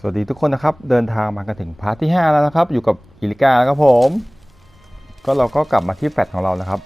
สวัสดีทุกคนนะครับ เดินทางมากันถึงพาร์ทที่ 5 แล้วนะครับ อยู่กับอิลิกาแล้วครับผม ก็เราก็กลับมาที่แฟลตของเรานะครับ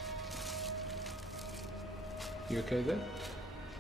You okay there?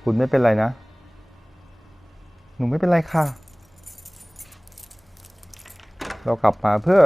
คุณไม่เป็นไรนะ หนูไม่เป็นไรค่ะ เรากลับมาเพื่อ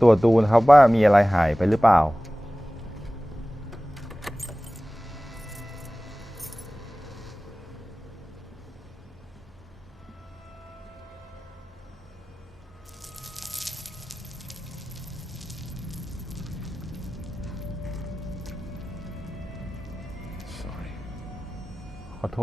ตรวจดูนะครับว่ามีอะไรหายไปหรือเปล่า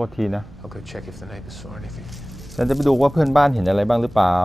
ษทีนะ I'll go check if the neighbors saw anything. ฉันจะไปดูว่าเพื่อนบ้านเห็นอะไรบ้างหรือเปล่า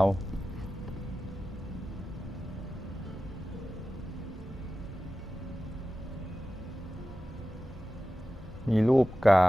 มีรูปกับ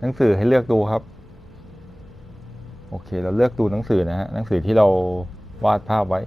หนังสือให้เลือกดูครับ โอเค เราเลือกดูหนังสือนะฮะ หนังสือที่เราวาดภาพไว้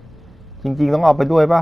จริง ๆ ต้องเอาไปด้วยปะ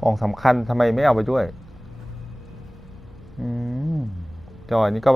ของสำคัญทำไมไม่เอาไปด้วย อืม จอยนี่ก็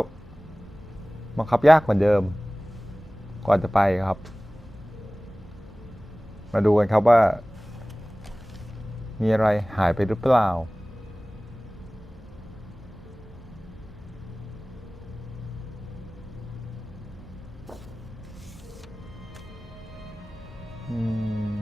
บังคับยากเหมือนเดิม ก่อนจะไปครับ มาดูกันครับว่า มีอะไรหายไปหรือเปล่า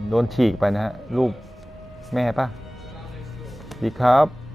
โดนฉีกไปนะฮะรูปแม่ปะดีครับ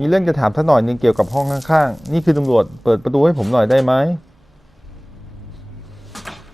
มีเรื่องจะถามท่านหน่อยหนึงเกี่ยวกับห้องข้างๆ นี่คือตำรวจเปิดประตูให้ผมหน่อยได้ไหม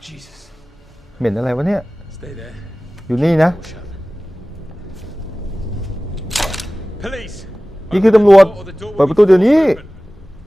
Jesus. เหม็นอะไรวะเนี่ย Stay there. อยู่นี่นะ Door shut. Police. นี่คือตำรวจ เปิดประตูเดี๋ยวนี้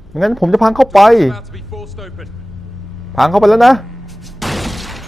ไม่งั้นผมจะพังเข้าไป About to be forced open. พังเข้าไปแล้วนะ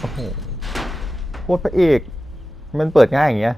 โอ้โหโคตรพระเอก มันเปิดง่ายอย่างเงี้ย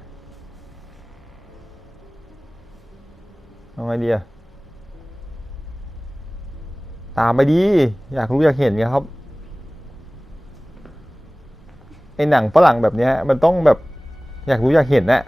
เอาไงดีอะตามไปดี อยากรู้อยากเห็นไงครับไอหนังฝรั่งแบบเนี้ย มันต้องแบบ อยากรู้อยากเห็นนะ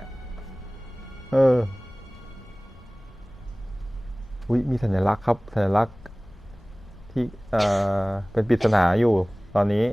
เอออุ้ยมีสัญลักษณ์ครับ สัญลักษณ์ที่เอ่อเป็นปริศนาอยู่ตอนนี้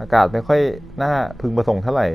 อากาศไม่ค่อยน่าพึงประสงค์เท่าไหร่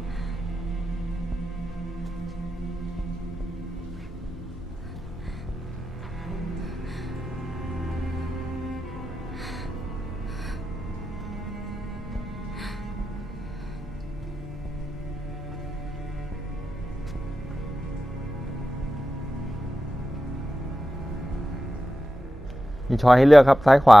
มีช้อยให้เลือกครับ ซ้ายขวา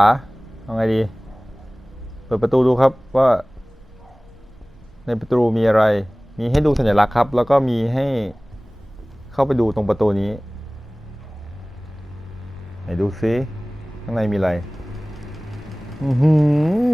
เอาไงดี เปิดประตูดูครับว่า ในประตูมีอะไร มีให้ดูสัญลักษณ์ครับ แล้วก็มีให้เข้าไปดูตรงประตูนี้ไหนดูซิข้างในมีอะไรอือหื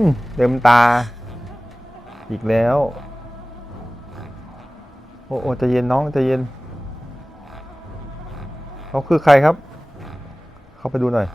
อเต็มตา อีกแล้ว โอ้โอจะเย็นน้องจะเย็นเขาคือใครครับ เข้าไปดูหน่อย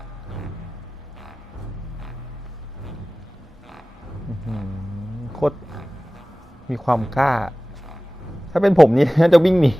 มีความกล้า ถ้าเป็นผมนี่น่าจะวิ่งหนี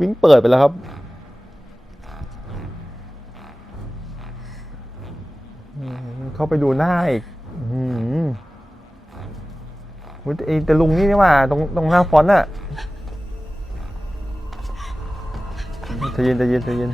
วิ่งเปิดไปแล้วครับเข้าไปดูหน้าอีกอื้อหืออุ๊ยไอ้แต่ลุงนี่นี่ว่าตรงตรงหน้าฟอนต์น่ะใจเย็นใจเย็นใจเย็น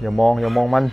อย่ามองอย่ามองมัน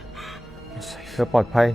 เธอปลอดภัย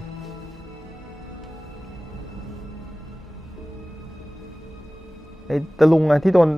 ไอ้ตะลุงอะที่โดน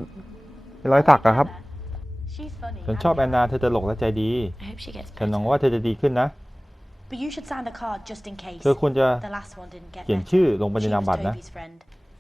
รอยสักอะครับ She's funny. ฉันชอบแอนนาเธอตลกและใจดี I hope she gets ฉัน better. หวังว่าเธอจะดีขึ้นนะ But you should sign the card just in case. เธอควรจะ The last one didn't get เขียน better. ชื่อลงไปใน She นาม was บัตรนะ Toby's friend.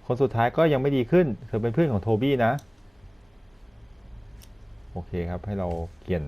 คนสุดท้ายก็ยังไม่ดีขึ้น เธอเป็นเพื่อนของโทบี้นะ โอเคครับ ให้เราเขียน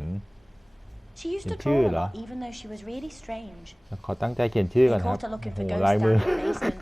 She used to ขียน draw ชื่อ a เหรอ lot, even though she was really strange. ขอตั้งใจเขียนชื่อ We ก่อนครับ caught her looking โอ้ for โห ghosts ลาย down มือ in the basement.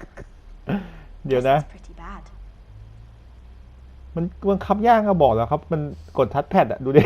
เดี๋ยว Guess นะ that's pretty bad. มันบังคับยากก็บอกแล้วครับ มันกดทัชแพดอะดูดิ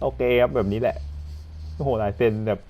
โอเคครับแบบนี้แหละโอ้โหลายเซ็นแบบ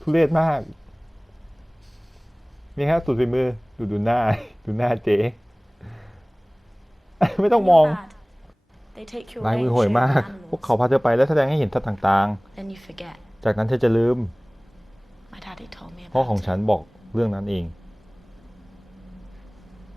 ทุเรศมาก นี่ครับสุดฝีมือ ดูดูหน้า ดูหน้าเจ๊ ไม่ต้องมอง Feel bad. They take you ลาย away มือ and โห show ย you มาก the พวก animals. เขาพาเธอไปและแสดงให้เห็นสัตว์ต่าง Then you forget. ๆจากนั้นเธอจะลืม My daddy told me พ่อ about ของ it. ฉันบอกเรื่องนั้นเอง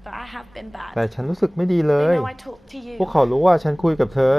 But I have been bad. แต่ฉันรู้สึกไม่ดีเล They ย know I talked to you. พวกเขารู้ว่าฉันคุยกับเธอ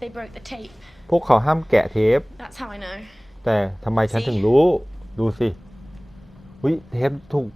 They broke the tape. พวกเขาห้ามแกะเทป That's how I know. แต่ทำไมฉันถึงรู้ ดูสิวิเทปถูก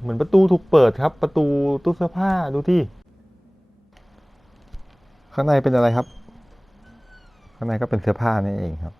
เหมือนประตูถูกเปิดครับ ประตูตู้เสื้อผ้าดูที่ ข้างในเป็นอะไรครับ ข้างในก็เป็นเสื้อผ้านี่เองครับ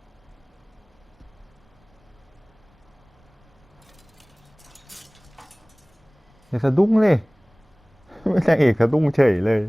อย่าสะดุ้งเลยไม่นางเอกสะดุ้งเฉยเลย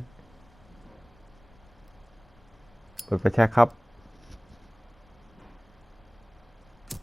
เปิดไฟแช็กครับ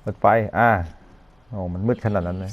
เปิดไฟ อ่าโอ้มันมืดขนาดนั้นเลย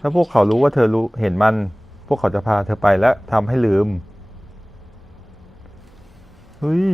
ถ้าพวกเขารู้ว่าเธอรู้เห็นมัน พวกเขาจะพาเธอไปและทำให้ลืม เฮ้ย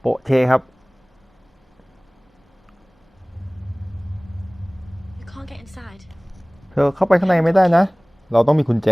โปะเชครับ ธอเข้าไปข้างในไม่ได้นะ เราต้องมีกุญแจ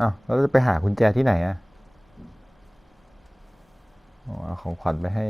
อ้าวเราจะไปหากุญแจที่ไหนอะอ๋อเอาของขวัญไปให้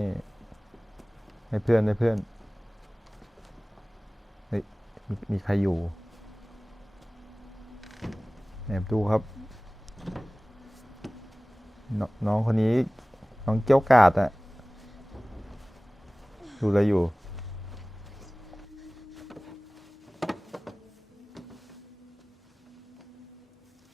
ให้เพื่อนให้เพื่อน เฮ้ย มีมีใครอยู่แอบดูครับนน้องคนนี้ น้องเกี้ยวกาดอะดูอะไรอยู่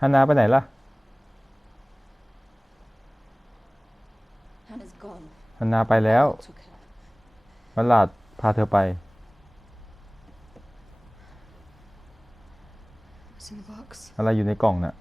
ฮานาไปไหนล่ะฮานาไปแล้ว Took her. มันหลาดพาเธอไป อะไรอยู่ในกล่องน่ะ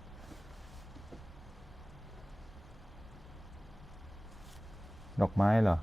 ดอกไม้เหรอ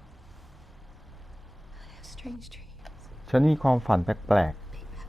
ฉันมีความฝันแปลก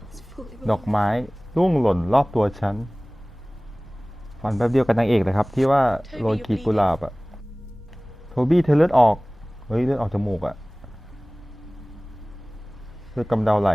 ๆ ดอกไม้ร่วงหล่นรอบตัวฉัน ฝันแป๊บเดียวกับนางเอกเลยครับ ที่ว่าโรยกลีบกุหลาบอะโทบี้เธอเลือดออก เฮ้ยเลือดออกจมูกอะเลือดกำเดาไหล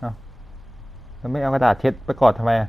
เอ้าแล้วไม่เอากระดาษเช็ดไปกอดทำไมอะ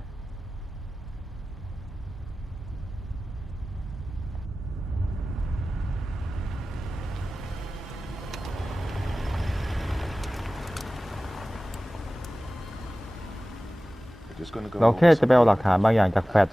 เราแค่ over จะไปเอาหลัก some ฐานบางอย่างจากแฟลช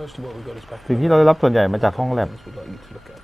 Most of what we got is back. สิ่งที่เราได้รับส่วนใหญ่มาจากห้องแลบ We'd like you to look at.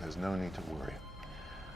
There's no need to worry.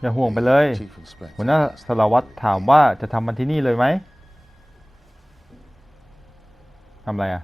อย่าห่วงไปเลย Chief Inspector หัวหน้า asked สารวัตรถามว่าจะทำมันที่นี่เลยไหมทำอะไรอะ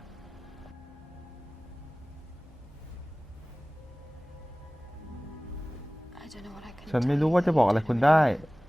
I don't know what I can ฉัน tell ไม่ you รู้ว่าจะบอกอะไรคุณได้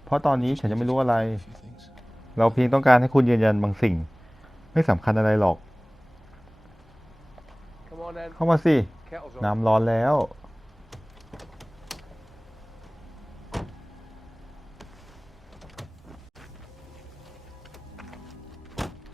เพราะตอนนี้ฉันยังไม่รู้อะไร a few things. เราเพียงต้องการให้คุณยืนยันบางสิ่ง ไม่สำคัญอะไรหรอก Come on, Ed. เข้ามาสิ Kettle's on. น้ำร้อนแล้ว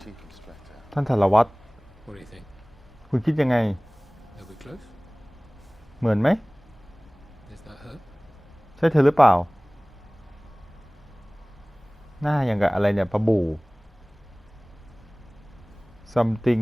Chief Inspector. ท่านสารวัตร What do you think? คุณคิดยังไง Are we close? เหมือนไหม Is that her? ใช่เธอหรือเปล่า หน้าอย่างกับอะไรเนี่ยปลาบู something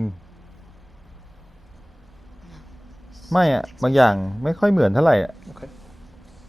ไม่อะบางอย่างไม่ค่อยเหมือนเท่าไหร่อะ Okay.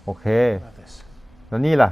โอเค How about this? แล้วนี่ล่ะ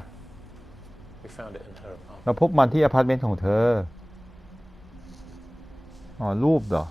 We found it in her apartment. เราพบมันที่อพาร์ตเมนต์ของเธอ อ๋อ รูปเหรอ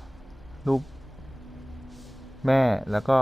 รูป แม่แล้วก็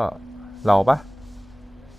เราปะ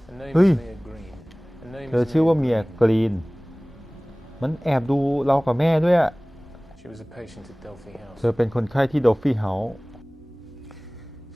Her name Hey. is Mia Green. Her name เธอ is ชื่อว่าเมีย Green. กรีน มันแอบดูเรากับแม่ด้วยอะ She was a patient at Delphi House. เธอเป็นคนไข้ที่โดฟฟี่เฮาส์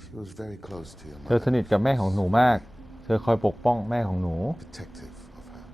She was very close to your เธอ mother. สนิทกับแม่ของหนูมาก เธอคอยปกป้องแม่ของหนู Protective of her.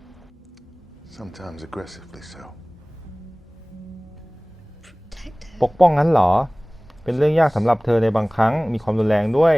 Sometimes aggressively so. Protect her. ปกป้องนั้นเหรอ เป็นเรื่องยากสำหรับเธอในบางครั้ง มีความรุนแรงด้วย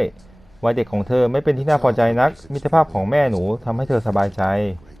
วัยเด็กของเธอไม่เป็นที่น่าพอใจนัก มิตรภาพของแม่หนูทำให้เธอสบายใจ Great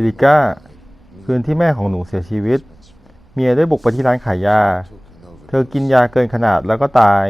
ฮิลิก้า คืนที่แม่ของหนูเสียชีวิต เมียได้บุกไปที่ร้านขายยา เธอกินยาเกินขนาดแล้วก็ตาย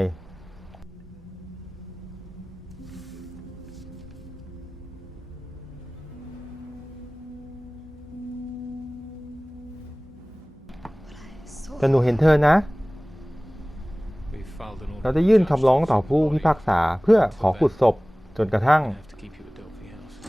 แต่หนูเห็นเธอนะ เราจะยื่นคำร้องต่อผู้พิพากษาเพื่อขอขุดศพจนกระทั่ง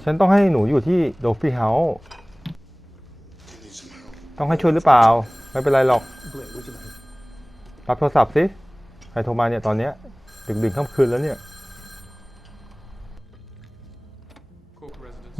ฉันต้องให้หนูอยู่ที่โดฟี่เฮาส์ ต้องให้ช่วยหรือเปล่า ไม่เป็นไรหรอก รับโทรศัพท์สิ ใครโทรมาเนี่ยตอนเนี้ยดึกดึกค่ำคืนแล้วเนี่ย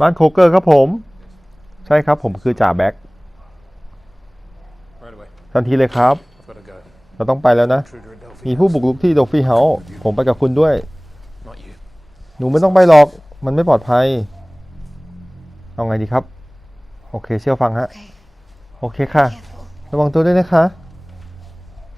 บ้านโคเกอร์ครับผม ใช่ครับผมคือจ่าแบ็คทันทีเลยครับ เราต้องไปแล้วนะ มีผู้บุกรุกที่โดฟี่เฮาส์ผมไปกับคุณด้วย หนูไม่ต้องไปหรอก มันไม่ปลอดภัย เอาไงดีครับ โอเคเชื่อฟังฮะ Okay. โอเคค่ะ Careful. ระวังตัวด้วยนะคะ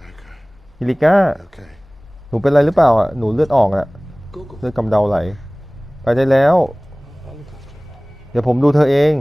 Okay. อิลิก้า Okay. หนูเป็นไรหรือเปล่าอะ หนูเลือดออกอะ เลือดกำเดาไหล ไปได้แล้ว เดี๋ยวผมดูเธอเอง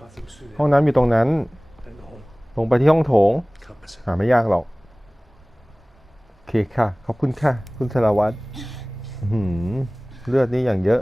Bathroom's through ห้องน้ำอยู่ตรงนั้น Down the hall. ลงไปที่ห้องโถง Can't miss it. หาไม่ยากหรอก โอเคค่ะ ขอบคุณค่ะ คุณสารวัตรอื้อหือเลือดนี่อย่างเยอะ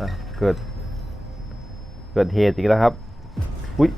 อะ เกิด เกิดเหตุอีกแล้วครับ อุ้ย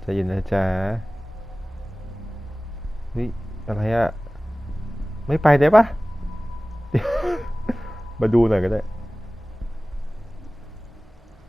ใจเย็นนะจ๊ะนี่อะไรอะไม่ไปได้ปะมาดูหน่อยก็ได้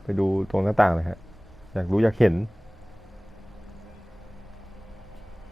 ไปดูตรงหน้าต่างเลยฮะ อยากรู้อยากเห็น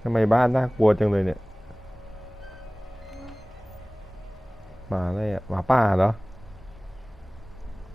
ทำไมบ้านน่ากลัวจังเลยเนี่ย มาอะไรอะหมาป่าเหรอ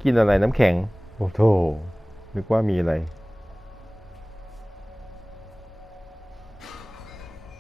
กินอะไรน้ำแข็ง โอ้โถนึกว่ามีอะไร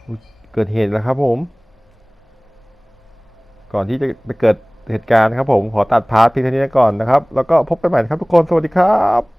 อุ๊ยเกิดเหตุแล้วครับผม ก่อนที่จะไปเกิดเหตุการณ์ครับผมขอตัดพาร์ทเพียงเท่านี้ก่อนนะครับ แล้วก็พบกันใหม่นะครับทุกคน สวัสดีครับ